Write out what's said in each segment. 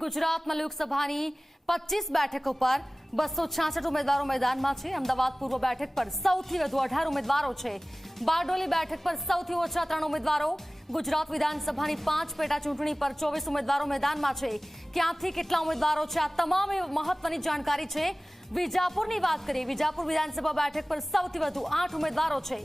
ગુજરાતમાં લોકસભાની પચીસ બેઠકો પર બસો છાસઠ ઉમેદવારો મેદાનમાં છે. અમદાવાદ પૂર્વ બેઠક પર સૌથી વધુ અઢાર ઉમેદવારો છે. બારડોલી બેઠક પર સૌથી ઓછા ત્રણ ઉમેદવારો. ગુજરાત વિધાનસભાની પાંચ પેટા ચૂંટણી પર ચોવીસ ઉમેદવારો મેદાનમાં છે. ક્યાંથી કેટલા ઉમેદવારો છે? આ તમામ મહત્વની જાણકારી છે. વિજાપુરની વાત કરીએ, વિજાપુર વિધાનસભા બેઠક પર સૌથી વધુ આઠ ઉમેદવારો છે.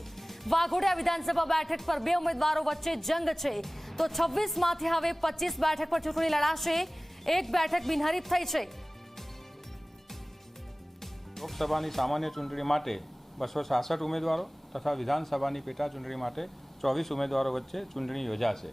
વાઘોડિયા વિધાનસભા બેઠક પર બે ઉમેદવારો વચ્ચે જંગ છે. તો છવ્વીસમાંથી હવે પચીસ બેઠક પર ચૂંટણી લડાશે. એક બેઠક બિનહરીફ થઈ છે. લોકસભાની સામાન્ય ચૂંટણી માટે બસો છાસઠ ઉમેદવારો તથા વિધાનસભાની પેટા ચૂંટણી માટે ચોવીસ ઉમેદવારો વચ્ચે ચૂંટણી યોજાશે.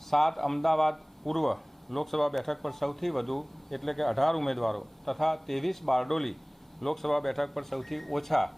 સાત અમદાવાદ પૂર્વ લોકસભા બેઠક પર સૌથી વધુ એટલે કે અઢાર ઉમેદવારો તથા ત્રેવીસ બારડોલી લોકસભા બેઠક પર સૌથી ઓછા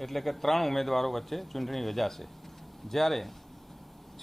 એટલે કે ત્રણ ઉમેદવારો વચ્ચે ચૂંટણી યોજાશે. જ્યારે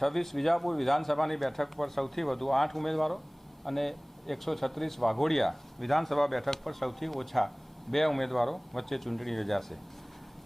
છવ્વીસ વિજાપુર વિધાનસભાની બેઠક પર સૌથી વધુ આઠ ઉમેદવારો અને એકસો છત્રીસ વાઘોડિયા વિધાનસભા બેઠક પર સૌથી ઓછા બે ઉમેદવારો વચ્ચે ચૂંટણી યોજાશે.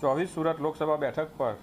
ચોવીસ સુરત લોકસભા બેઠક પર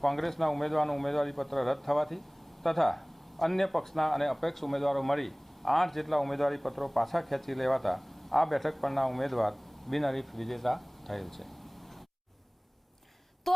કોંગ્રેસના ઉમેદવારનું ઉમેદવારીપત્ર રદ થવાથી તથા અન્ય પક્ષના અને અપેક્ષ ઉમેદવારો મળી આઠ જેટલા ઉમેદવારીપત્રો પાછા ખેંચી લેવાતા આ બેઠક પરના ઉમેદવાર બિનહરીફ વિજેતા થયેલ છે. તો